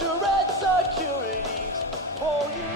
your red securities. Oh, you.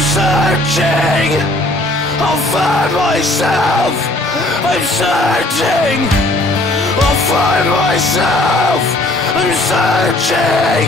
Searching. I'll find myself. I'm searching. I'll find myself. I'm searching.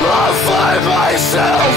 I'll find myself.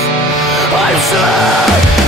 I'm searching.